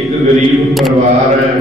ਇੱਕ ਗਰੀਬ ਪਰਿਵਾਰ ਹੈ।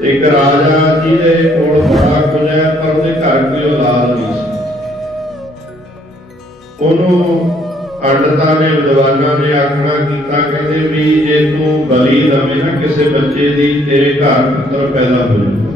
ਇੱਕ ਰਾਜਾ ਜਿਹਦੇ ਕੋਲ ਬੜਾ ਕੁਝ ਹੈ, ਪਰ ਉਹਦੇ ਘਰ ਕੋਈ ਔਲਾਦ ਨਹੀਂ ਸੀ। ਉਹਨੂੰ ਪੰਡਤਾਂ ਨੇ, ਵਿਦਵਾਨਾਂ ਨੇ ਆਖਣਾ ਕੀਤਾ, ਕਹਿੰਦੇ ਵੀ ਜੇ ਤੂੰ ਬਲੀ ਦਵੇਂ ਨਾ ਕਿਸੇ ਬੱਚੇ ਦੀ, ਤੇਰੇ ਘਰ ਪੁੱਤਰ ਪੈਦਾ ਹੋ ਜਾਊਗਾ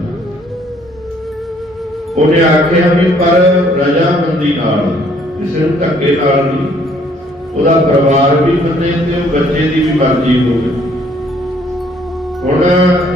ਉਹਨੇ ਆਖਿਆ ਵੀ ਪਰ ਰਜਾਮੰਦੀ ਨਾਲ ਕਿਸੇ ਧੱਕੇ ਨਾਲ ਨਹੀਂ, ਉਹਦਾ ਪਰਿਵਾਰ ਵੀ ਮੰਨੇ ਤੇ ਉਹ ਬੱਚੇ ਦੀ ਵੀ ਮਰਜ਼ੀ ਹੋਵੇ ਹੁਣ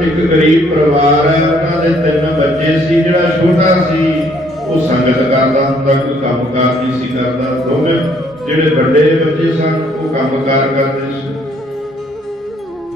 ਇੱਕ ਗਰੀਬ ਪਰਿਵਾਰ ਹੈ, ਉਹਨਾਂ ਦੇ ਤਿੰਨ ਬੱਚੇ ਸੀ, ਜਿਹੜਾ ਛੋਟਾ ਸੀ, ਉਹ ਸੰਗਤ ਕਰਦਾ ਹੁੰਦਾ, ਕੋਈ ਕੰਮਕਾਰ ਨਹੀਂ ਸੀ ਕਰਦਾ। ਦੋਵੇਂ ਜਿਹੜੇ ਵੱਡੇ ਬੱਚੇ ਸਨ, ਉਹ ਕੰਮਕਾਰ ਕਰਦੇ ਸੀ।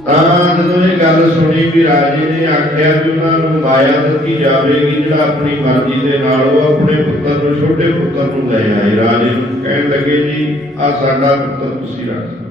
ਤਾਂ ਜਦੋਂ ਇਹ ਗੱਲ ਸੁਣੀ ਵੀ ਰਾਜੇ ਨੇ ਆਖਿਆ ਕਿ ਉਹਨਾਂ ਨੂੰ ਮਾਇਆ ਦਿੱਤੀ ਜਾਵੇਗੀ, ਜਿਹੜਾ ਆਪਣੀ ਮਰਜ਼ੀ ਦੇ ਨਾਲ ਉਹ ਆਪਣੇ ਪੁੱਤਰ ਨੂੰ, ਛੋਟੇ ਪੁੱਤਰ ਨੂੰ ਲੈ ਆਏ। ਰਾਜੇ ਨੂੰ ਕਹਿਣ ਲੱਗੇ ਜੀ ਆ ਸਾਡਾ ਪੁੱਤਰ ਤੁਸੀਂ ਰੱਖ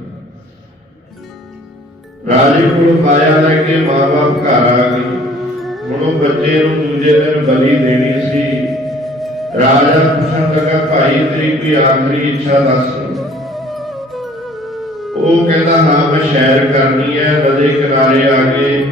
ਰਾਜੇ ਕੋਲ ਮਾਇਆ ਲੈ ਕੇ ਮਾਂ-ਬਾਪ ਘਰ ਆ ਗਏ ਹੁਣ ਉਹ ਬੱਚੇ ਨੂੰ ਦੂਜੇ ਦਿਨ ਬਲੀ ਦੇਣੀ ਸੀ। ਰਾਜਾ ਪੁੱਛਣ ਲੱਗਾ, ਭਾਈ, ਤੇਰੀ ਕੋਈ ਆਖਰੀ ਇੱਛਾ ਦੱਸ? ਉਹ ਕਹਿੰਦਾ, ਹਾਂ, ਮੈਂ ਸ਼ੈਰ ਕਰਨੀ ਹੈ, ਨਦੇ ਕਿਨਾਰੇ ਆ ਕੇ।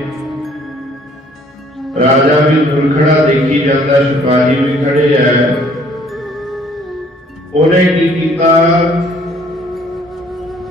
ਰਾਜਾ ਵੀ ਦੁਰਖੜਾ ਦੇਖੀ ਜਾਂਦਾ, ਸਿਪਾਹੀ ਵੀ ਖੜੇ ਐ ਉਹਨੇ ਕੀ ਕੀਤਾ?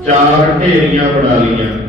ਚਾਰ ਢੇਰੀਆਂ ਬਣਾ ਲਈਆਂ।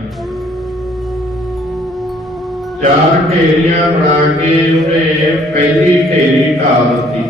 ਚਾਰ ਢੇਰੀਆਂ ਬਣਾ ਕੇ ਉਹਨੇ ਪਹਿਲੀ ਢੇਰੀ ਢਾ ਦਿੱਤੀ।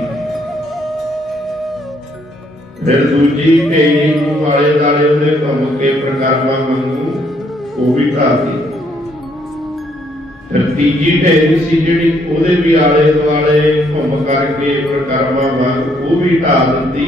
ਫਿਰ ਦੂਜੀ ਢੇਰੀ ਨੂੰ ਵਾਲੇ ਦਾਲੇ ਉਹਨੇ ਘੁੰਮ ਕੇ ਪ੍ਰਕਾਰਮਾ ਵਾਂਗੂ ਉਹ ਵੀ ਢਾਤੀ ਫਿਰ ਤੀਜੀ ਢੇਰੀ ਸੀ ਜਿਹੜੀ ਉਹਦੇ ਵੀ ਆਲੇ ਦੁਆਲੇ ਘੁੰਮ ਕਰਕੇ ਪ੍ਰਕਾਰਮਾ ਵਾਂਗ ਉਹ ਵੀ ਢਾ ਦਿੱਤੀ।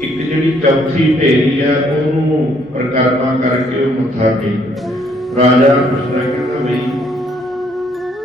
ਇੱਕ ਜਿਹੜੀ ਚੌਥੀ ਢੇਰੀ ਆ, ਉਹਨੂੰ ਪ੍ਰਕਾਰਮਾ ਕਰਕੇ ਉਹ ਮੱਥਾ ਟੇਕ ਰਾਜਾ ਪੁੱਛਦਾ ਕਹਿੰਦਾ ਬਈ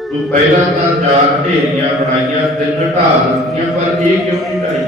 ਤੂੰ ਪਹਿਲਾਂ ਤਾਂ ਚਾਰ ਢੇਰੀਆਂ ਬਣਾਈਆਂ ਤਿੰਨ ਢਾ ਦਿੱਤੀਆਂ, ਪਰ ਇਹ ਕਿਉਂ ਨਹੀਂ ਢਾਈ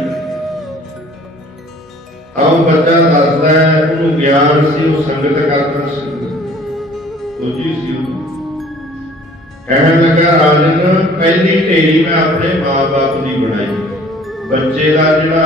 ਆਉ ਬੱਚਾ ਦੱਸਦਾ ਹੈ, ਉਹਨੂੰ ਗਿਆਨ ਸੀ, ਉਹ ਸੰਗਤ ਕਰਦਾ ਸੀ। ਉਹ ਸੀ ਕਹਿਣ ਲੱਗਾ ਰਾਜਨ ਪਹਿਲੀ ਢੇਰੀ ਮੈਂ ਆਪਣੇ ਮਾਂ-ਬਾਪ ਦੀ ਬਣਾਈ। ਬੱਚੇ ਦਾ ਜਿਹੜਾ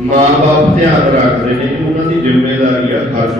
ਮਾਂ-ਬਾਪ ਧਿਆਨ ਰੱਖਦੇ ਨੇ, ਉਹਨਾਂ ਦੀ ਜ਼ਿੰਮੇਵਾਰੀ ਆ ਫਰਜ਼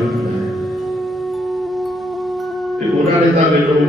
ਤੇ ਉਹਨਾਂ ਨੇ ਤਾਂ ਮੈਨੂੰ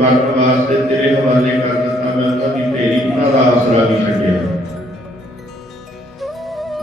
ਮਰਨ ਵਾਸਤੇ ਤੇਰੇ ਹਵਾਲੇ ਕਰ ਦਿੱਤਾ ਮੈਂ ਉਹਨਾਂ ਦੀ ਢੇਰੀ ਉਹਨਾਂ ਦਾ ਆਸਰਾ ਵੀ ਛੱਡਿਆ।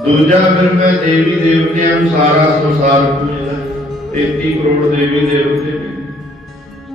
ਦੂਜਾ ਫਿਰ ਮੈਂ ਦੇਵੀ ਦੇਵਤਿਆਂ ਨੂੰ ਸਾਰਾ ਸੰਸਾਰ ਪੂਜਦਾ 33 ਕਰੋੜ ਦੇਵੀ ਦੇਵਤੇ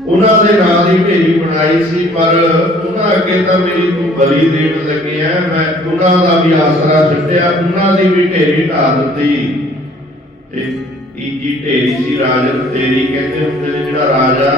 ਉਹਨਾਂ ਦੇ ਨਾਂ ਦੀ ਢੇਰੀ ਬਣਾਈ ਸੀ, ਪਰ ਉਹਨਾਂ ਅੱਗੇ ਤਾਂ ਮੇਰੀ ਤੂੰ ਬਲੀ ਦੇਣ ਲੱਗਿਆ ਮੈਂ ਉਹਨਾਂ ਦਾ ਵੀ ਆਸਰਾ ਛੱਡਿਆ, ਉਹਨਾਂ ਦੀ ਵੀ ਢੇਰੀ ਢਾ ਦਿੱਤੀ। ਤੇ ਤੀਜੀ ਢੇਰੀ ਸੀ ਰਾਜਨ ਤੇਰੀ ਕਹਿੰਦੇ ਹੁੰਦੇ ਨੇ, ਜਿਹੜਾ ਰਾਜਾ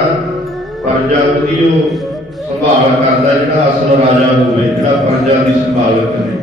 ਪ੍ਰਜਾ ਉਹਦੀ ਉਹ ਸੰਭਾਲ ਕਰਦਾ, ਜਿਹੜਾ ਅਸਲ ਰਾਜਾ ਹੋਵੇ ਜਿਹੜਾ ਪ੍ਰਜਾ ਦੀ ਸੰਭਾਲ ਕਰੇ।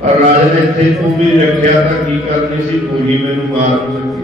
ਪਰ ਰਾਜੇ ਨੇ ਇੱਥੇ ਤੂੰ ਵੀ ਰੱਖਿਆ ਤਾਂ ਕੀ ਕਰਨੀ ਸੀ? ਪੂਰੀ ਮੈਨੂੰ ਮਾਰ ਸਕੀ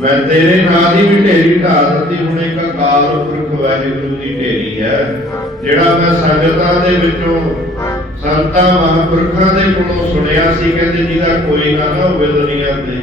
ਮੈਂ ਤੇਰੇ ਨਾਂ ਦੀ ਵੀ ਢੇਰੀ ਢਾ ਦਿੱਤੀ, ਹੁਣ ਇੱਕ ਅਕਾਲ ਪੁਰਖ ਵਾਹਿਗੁਰੂ ਦੀ ਢੇਰੀ ਹੈ, ਜਿਹੜਾ ਮੈਂ ਸੰਗਤਾਂ ਦੇ ਵਿੱਚੋਂ ਸੰਤਾਂ ਮਹਾਂਪੁਰਖਾਂ ਦੇ ਕੋਲੋਂ ਸੁਣਿਆ ਸੀ, ਕਹਿੰਦੇ ਜਿਹਦਾ ਕੋਈ ਨਾ ਨਾ ਹੋਵੇ ਦੁਨੀਆ ਤੇ,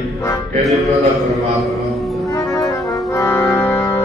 ਕਹਿੰਦੇ ਉਹਨਾਂ ਦਾ ਪਰਮਾਤਮਾ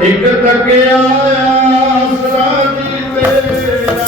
ਇੱਕ ਤੱਕਿਆ ਆਸਰਾ ਜੀ ਤੇਰਾ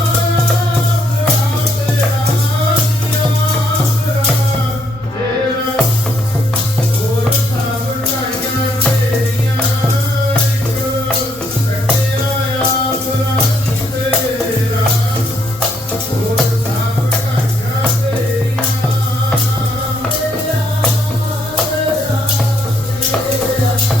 Yeah.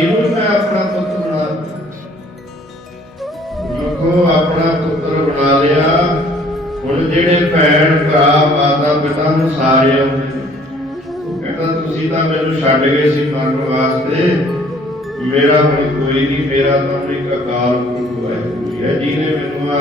ਇਹਨੂੰ ਮੈਂ ਆਪਣਾ ਪੁੱਤ ਬਣਾ ਲੋਕੋ, ਆਪਣਾ ਪੁੱਤਰ ਬਣਾ ਲਿਆ। ਹੁਣ ਜਿਹੜੇ ਭੈਣ ਭਰਾ, ਮਾਤਾ ਪਿਤਾ ਨੂੰ ਸਾਰੇ ਆਉਂਦੇ ਉਹ ਕਹਿੰਦਾ, ਤੁਸੀਂ ਤਾਂ ਮੈਨੂੰ ਛੱਡ ਗਏ ਸੀ ਮਰਨ ਵਾਸਤੇ। ਮੇਰਾ ਹੁਣ ਕੋਈ ਨਹੀਂ, ਮੇਰਾ ਤਾਂ ਇੱਕ ਅਕਾਲ ਪੁਰਖ ਹੈ, ਜਿਹਨੇ ਮੈਨੂੰ ਆ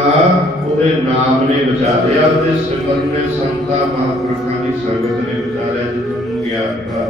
ਉਹਦੇ ਨਾਮ ਨੇ ਵਿਚਾਰਿਆ ਲਿਆ ਸਿਮਰਨ ਨੇ ਸੰਤਾ, ਮਹਾਂਪੁਰਖਾਂ ਦੀ ਸੰਗਤ ਨੇ ਵਿਚਾਰਿਆ ਲਿਆ ਜਦੋਂ ਨੂੰ ਗਿਆਨ ਪ੍ਰਾਪਤ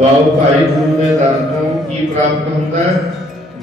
ਵਾਹ ਭਾਈ ਗੁਰੂ ਦੇ ਦਰ ਤੋਂ ਕੀ ਪ੍ਰਾਪਤ ਹੁੰਦਾ?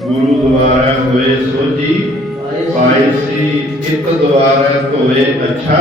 ਗੁਰੂ ਦੁਆਰਾ ਹੋਏ ਸੋਝੀ ਪਾਏ ਸੀ ਇੱਕ ਦੁਆਰਾ ਹੋਏ ਅੱਛਾ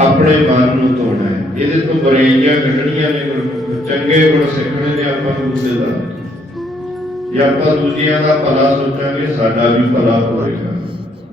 ਆਪਣੇ ਮਨ ਨੂੰ ਧੋਣਾ ਇਹਦੇ ਤੋਂ ਬਰੇਲੀਆਂ ਕੱਢਣੀਆਂ ਨੇ ਗੁਰਮੁਖ ਚੰਗੇ ਗੁਣ ਸਿੱਖਣੇ ਨੇ ਆਪਾਂ ਨੂੰ ਗੁਰੂ ਦੇ ਦਰ ਤੋਂ। ਜੇ ਆਪਾਂ ਦੂਜਿਆਂ ਦਾ ਭਲਾ ਸੋਚਾਂਗੇ ਸਾਡਾ ਵੀ ਭਲਾ ਹੋਏਗਾ।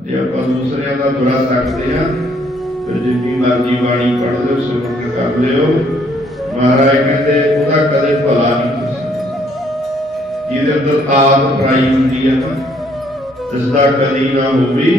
ਜੇ ਆਪਾਂ ਦੂਸਰਿਆਂ ਦਾ ਬੁਰਾ ਸਕਦੇ ਆ ਜਿੰਨੀ ਮਰਜ਼ੀ ਬਾਣੀ ਪੜ੍ਹ ਲਿਓ ਸਿਮਰਨ ਕਰ ਲਿਓ। ਮਹਾਰਾਜ ਕਹਿੰਦੇ, ਉਹਦਾ ਕਦੇ ਭਲਾ ਨਹੀਂ ਜਿਹਦੇ ਅੰਦਰ ਆਦਤ ਪਰਾਈ ਹੁੰਦੀ ਹੈ ਨਾ ਇਸ ਦਾ ਕਦੀ ਨਾ ਹੋਵੇ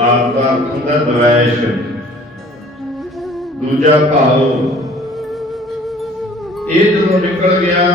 ਆਪ ਦਾ ਹੁੰਦਾ ਦਵੈਸ਼ ਦੂਜਾ ਭਾਵ, ਇਹ ਜਦੋਂ ਨਿਕਲ ਗਿਆ,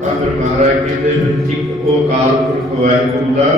ਤਾਂ ਫਿਰ ਮਹਾਰਾਜ ਕਹਿੰਦੇ, ਫਿਰ ਇੱਕ ਉਹ ਅਕਾਲ ਪੁਰਖ ਵਾਹਿਗੁਰੂ ਦਾ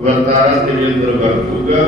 ਵਰਤਾਰਾ ਤੇਰੇ ਅੰਦਰ ਵਰਤੂਗਾ।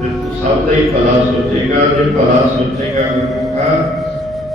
ਫਿਰ ਤੂੰ ਸਭ ਦਾ ਹੀ ਭਲਾ ਸੋਚੇਗਾ, ਜੇ ਭਲਾ ਸੋਚੇਗਾ ਗੁਰਮੁਖਾ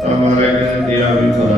ਤਾਂ ਮਹਾਰਾਜ ਕਹਿੰਦੇ ਤੇਰਾ ਵੀ ਭਲਾ